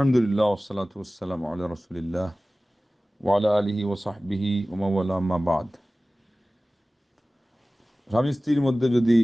আলহামদুলিল্লাহ ওসালাত ওসালাম আল্লাহ রসুলিল্লাহ ওয়ালা আলিহি ওসাহবিহি ওমাওয়ালা বাদ স্বামী স্ত্রীর মধ্যে যদি,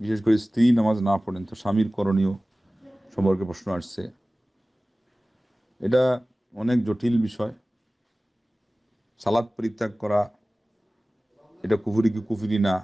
বিশেষ করে স্ত্রী নামাজ না পড়েন, তো স্বামীর করণীয় সম্পর্কে প্রশ্ন আসছে। এটা অনেক জটিল বিষয়। সালাদ পরিত্যাগ করা, এটা কুফুরি কি কুফুরি না,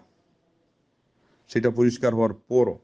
সেটা পরিষ্কার হওয়ার পরও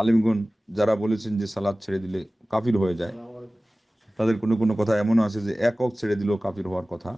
আলিমগণ যারা বলেছেন যে সালাদ ছেড়ে দিলে কাফির হয়ে যায়, তাদের কোনো কোনো কথা এমনও আছে যে একক ছেড়ে দিলেও কাফির হওয়ার কথা।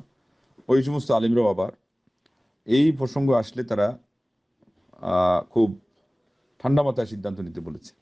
ওই সমস্ত আলিমরাও আবার এই প্রসঙ্গ আসলে তারা খুব ঠান্ডা মাথায় সিদ্ধান্ত নিতে বলেছে।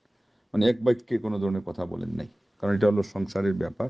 মানে এক বাক্যে কোনো ধরনের কথা বলেন নাই। কারণ এটা হলো সংসারের ব্যাপার।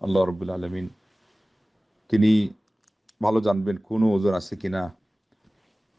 আল্লাহ রব্বুল আলমিন তিনি ভালো জানবেন কোনো ওজন আছে কিনা।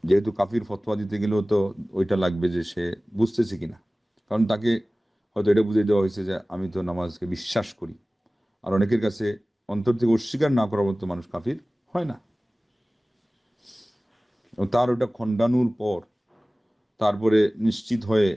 যেহেতু কাফির ফতোয়া দিতে গেলেও তো ওইটা লাগবে যে সে বুঝতেছে কিনা। কারণ তাকে হয়তো এটা বুঝিয়ে দেওয়া হয়েছে যে আমি তো নামাজকে বিশ্বাস করি। আর অনেকের কাছে অন্তর থেকে অস্বীকার না করার মতো মানুষ কাফির হয় না। তার ওটা খণ্ডানুর পর তারপরে নিশ্চিত হয়ে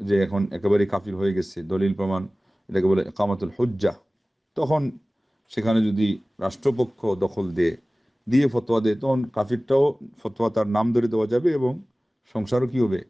যে এখন একেবারে কাফির হয়ে গেছে, দলিল প্রমাণ এটাকে বলে কামাতুল হজ্জা। তখন সেখানে যদি রাষ্ট্রপক্ষ দখল দেয়, দিয়ে ফতোয়া দেয়, তখন কাফিরটাও ফতোয়া তার নাম ধরে দেওয়া যাবে এবং সংসারও কী হবে?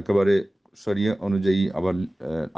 একেবারে সরিয়া অনুযায়ী, আবার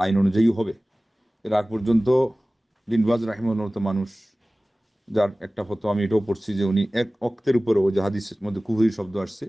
আইন অনুযায়ী হবে। এর আগ পর্যন্ত বিনবাজ রাহিমত মানুষ, যার একটা ফতোয়া আমি এটাও পড়ছি যে উনি এক অক্তের উপরেও যে হাদিসের মধ্যে কুহুরি শব্দ আসছে,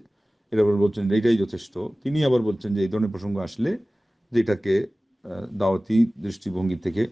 এর আবার বলছেন এইটাই যথেষ্ট। তিনি আবার বলছেন যে এই ধরনের প্রসঙ্গ আসলে যেটাকে দাওয়াতি দৃষ্টিভঙ্গি থেকে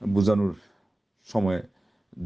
বোঝানোর সময়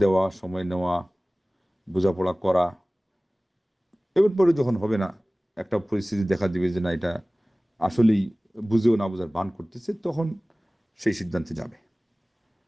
দেওয়া, সময় নেওয়া, বোঝাপড়া করা এবার পরে যখন হবে না, একটা পরিস্থিতি দেখা দিবে যে না, এটা আসলেই বুঝেও না বোঝার বান করতেছে, তখন সেই সিদ্ধান্তে যাবে।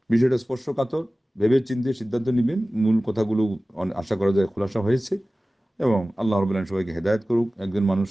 বিষয়টা স্পর্শকাতর ভেবে চিন্তে সিদ্ধান্ত নেবেন, মূল কথাগুলো আশা করা যায় খোলাসা হয়েছে এবং আল্লাহ রবুল্লাহ সবাইকে হেদায়ত করুক। একজন মানুষ,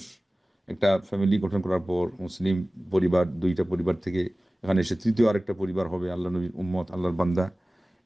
একটা ফ্যামিলি গঠন করার পর মুসলিম পরিবার, দুইটা পরিবার থেকে এখানে এসে তৃতীয় আরেকটা পরিবার হবে আল্লাহ নবীর উম্মত, আল্লাহর বান্দা।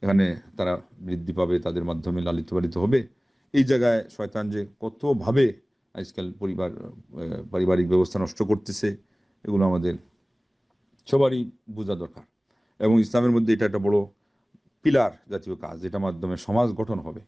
এখানে তারা বৃদ্ধি পাবে, তাদের মাধ্যমে লালিত পালিত হবে। এই জায়গায় শয়তান যে কতভাবে আজকাল পরিবার পারিবারিক ব্যবস্থা নষ্ট করতেছে এগুলো আমাদের সবারই বোঝা দরকার। এবং ইসলামের মধ্যে এটা একটা বড় পিলার জাতীয় কাজ যেটার মাধ্যমে সমাজ গঠন হবে।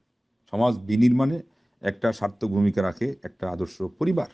সমাজ বিনির্মাণে একটা সার্থক ভূমিকা রাখে একটা আদর্শ পরিবার।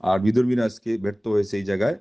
আর বিদর্মীরা আজকে ব্যর্থ হয়েছে এই জায়গায়,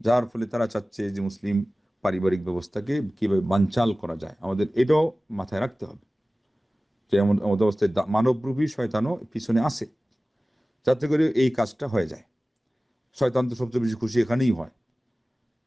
যার ফলে তারা চাচ্ছে যে মুসলিম পারিবারিক ব্যবস্থাকে কীভাবে বানচাল করা যায়। আমাদের এটাও মাথায় রাখতে হবে। যে এমন আমাদের অবস্থায় মানবরূপী শয়তানও পিছনে আসে, যাতে করে এই কাজটা হয়ে যায়। শয়তান তো সবচেয়ে বেশি খুশি এখানেই হয়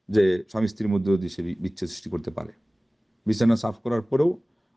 যে স্বামী স্ত্রীর মধ্যে যদি সে বিচ্ছেদ সৃষ্টি করতে পারে। বিছানা সাফ করার পরেও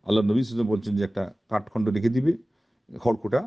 আল্লাহ নবী সুজন বলছেন যে একটা কাঠখণ্ড রেখে দিবে, খড়কুটা,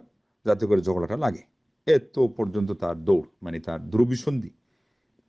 যাতে করে ঝগড়াটা লাগে। এত পর্যন্ত তার দৌড় মানে তার দুরভিসন্ধি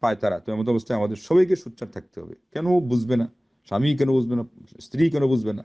পায় তারা। তো এমন অবস্থায় আমাদের সবাইকে সোচ্চার থাকতে হবে। কেন বুঝবে না? স্বামী কেন বুঝবে না? স্ত্রী কেন বুঝবে না?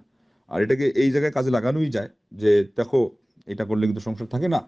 আর এটাকে এই জায়গায় কাজে লাগানোই যায় যে, দেখো, এটা করলে কিন্তু সংসার থাকে না।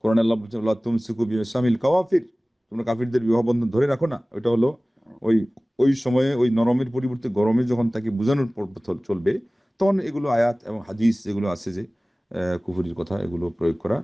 কোরআন আল্লাহ তুম সুকুবি সামিল কাওয়াফির। তোমরা কাফিরদের বিবাহ বন্ধন ধরে রাখো না। ওইটা হলো ওই ওই সময়ে ওই নরমের পরিবর্তে গরমে যখন তাকে বোঝানোর চলবে, তখন এগুলো আয়াত এবং হাদিস যেগুলো আছে যে কুফুরির কথা, এগুলো প্রয়োগ করা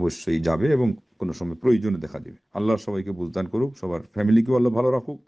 অবশ্যই যাবে এবং কোনো সময় প্রয়োজনে দেখা দেবে। আল্লাহ সবাইকে বুঝদান করুক, সবার ফ্যামিলিকেও আল্লাহ ভালো রাখুক,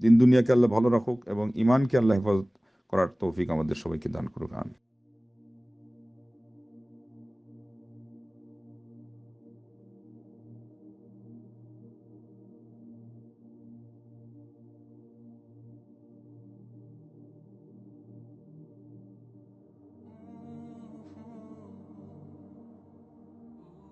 দিন দুনিয়াকে আল্লাহ ভালো রাখুক এবং ইমানকে আল্লাহ হেফাজত করার তৌফিক আমাদের সবাইকে দান করুক আমি